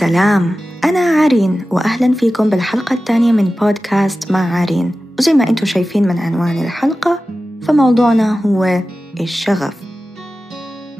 سلام. أنا عارين وأهلا فيكم بالحلقة الثانية من بودكاست مع عارين. وزي ما أنتم شايفين من عنوان الحلقة فموضوعنا هو الشغف.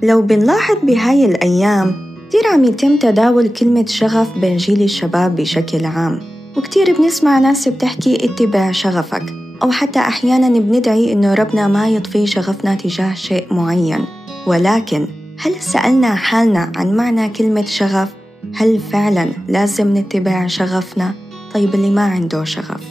لو بنلاحظ بهاي الأيام كتير عم يتم تداول كلمة شغف بين جيل الشباب بشكل عام. وكتير بنسمع ناس بتحكي اتبع شغفك أو حتى أحيانا بندعي إنه ربنا ما يطفي شغفنا تجاه شيء معين. ولكن هل سألنا حالنا عن معنى كلمة شغف؟ هل فعلا لازم نتبع شغفنا؟ طيب اللي ما عنده شغف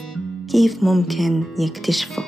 كيف ممكن يكتشفه؟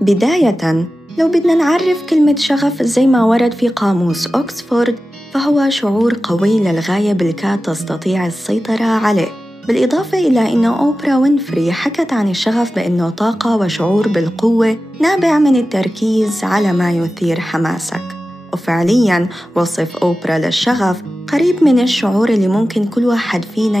بداية لو بدنا نعرف كلمة شغف زي ما ورد في قاموس أكسفورد فهو شعور قوي للغاية بالكاد تستطيع السيطرة عليه بالإضافة إلى أن أوبرا وينفري حكت عن الشغف بأنه طاقة وشعور بالقوة نابع من التركيز على ما يثير حماسك وفعليا وصف أوبرا للشغف قريب من الشعور اللي ممكن كل واحد فينا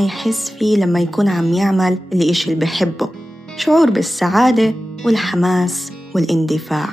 يحس فيه لما يكون عم يعمل الإشي اللي بحبه شعور بالسعادة والحماس والاندفاع.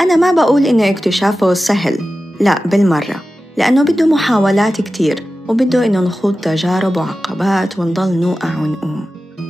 أنا ما بقول إنه اكتشافه سهل لا بالمرة لأنه بده محاولات كتير وبده إنه نخوض تجارب وعقبات ونضل نوقع ونقوم.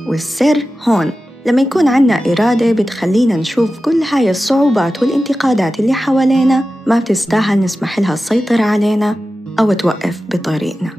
والسر هون لما يكون عنا إرادة بتخلينا نشوف كل هاي الصعوبات والانتقادات اللي حوالينا. ما بتستاهل نسمح لها تسيطر علينا أو توقف بطريقنا.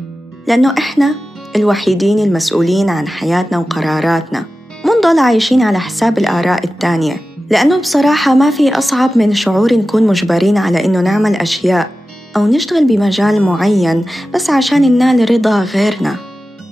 لأنه إحنا الوحيدين المسؤولين عن حياتنا وقراراتنا. منضل عايشين على حساب الآراء التانية. لأنه بصراحة ما في أصعب من شعور نكون مجبرين على إنه نعمل أشياء أو نشتغل بمجال معين بس عشان ننال رضا غيرنا.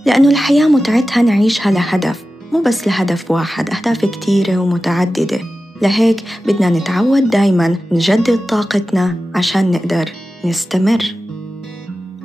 لأنه الحياة متعتها نعيشها لهدف. مو بس لهدف واحد أهداف كتيرة ومتعددة. لهيك بدنا نتعود دايما نجدد طاقتنا عشان نقدر نستمر.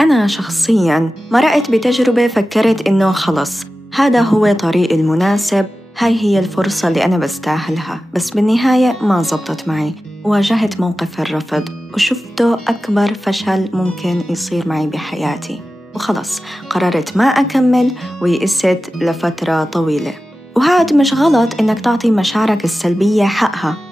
أنا شخصيا مرقت بتجربة فكرت إنه خلص. هذا هو طريق المناسب. هاي هي الفرصة اللي أنا بستاهلها. بس بالنهاية ما زبطت معي. واجهت موقف الرفض وشفته أكبر فشل ممكن يصير معي بحياتي. وخلص قررت ما أكمل ويئست لفترة طويلة. وهاد مش غلط إنك تعطي مشاعرك السلبية حقها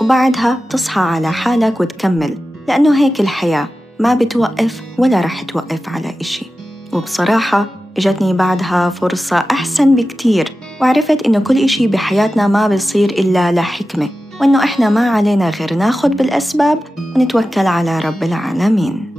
وبعدها تصحى على حالك وتكمل لأنه هيك الحياة ما بتوقف ولا رح توقف على إشي. وبصراحة إجتني بعدها فرصة أحسن بكتير وعرفت إنه كل إشي بحياتنا ما بيصير إلا لحكمة وإنه إحنا ما علينا غير ناخد بالأسباب ونتوكل على رب العالمين.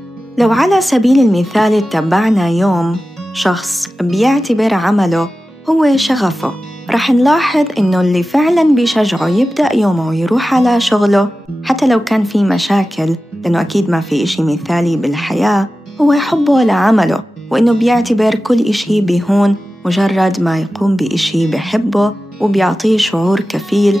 لو على سبيل المثال اتبعنا يوم شخص بيعتبر عمله هو شغفه رح نلاحظ إنه اللي فعلا بيشجعه يبدأ يومه ويروح على شغله حتى لو كان في مشاكل لأنه أكيد ما في إشي مثالي بالحياة هو حبه لعمله وإنه بيعتبر كل إشي بيهون مجرد ما يقوم بإشي بحبه وبيعطيه شعور كفيل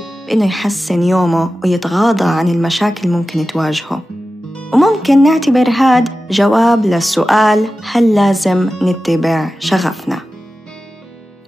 بإنه يحسن يومه ويتغاضى عن المشاكل ممكن تواجهه. وممكن نعتبر هاد جواب للسؤال هل لازم نتبع شغفنا.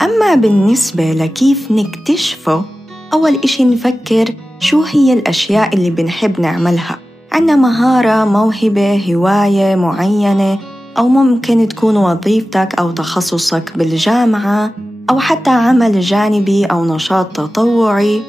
أما بالنسبة لكيف نكتشفه أول إشي نفكر شو هي الأشياء اللي بنحب نعملها. عنا مهارة موهبة هواية معينة أو ممكن تكون وظيفتك أو تخصصك بالجامعة أو حتى عمل جانبي أو نشاط تطوعي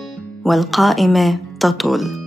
والقائمة تطول.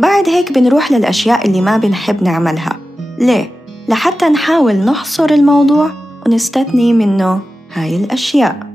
بعد هيك بنروح للأشياء اللي ما بنحب نعملها. ليه؟ لحتى نحاول نحصر الموضوع ونستثني منه هاي الأشياء.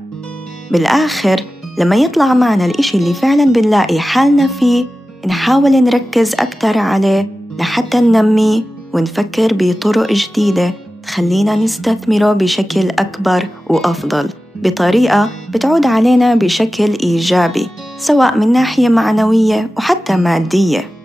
بالآخر لما يطلع معنا الإشي اللي فعلا بنلاقي حالنا فيه نحاول نركز أكتر عليه لحتى ننميه ونفكر بطرق جديدة تخلينا نستثمره بشكل أكبر وأفضل بطريقة بتعود علينا بشكل إيجابي سواء من ناحية معنوية وحتى مادية.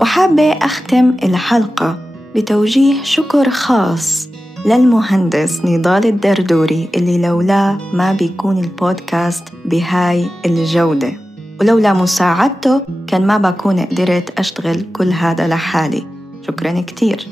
وحابة أختم الحلقة بتوجيه شكر خاص للمهندس نضال الدردوري اللي لولاه ما بيكون البودكاست بهاي الجودة. ولولا مساعدته كان ما بكون قدرت أشتغل كل هذا لحالي. شكرا كتير.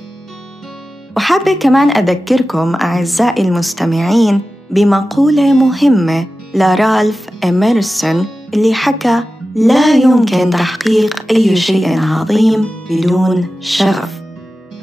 وحابة كمان أذكركم أعزائي المستمعين بمقولة مهمة لرالف إميرسون اللي حكى لا يمكن تحقيق أي شيء عظيم بدون شغف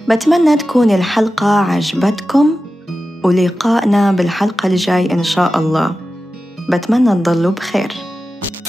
بتمنى تكون الحلقة عجبتكم ولقائنا بالحلقة الجاي إن شاء الله. بتمنى تضلوا بخير.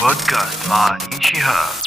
بودكاست مع شهاب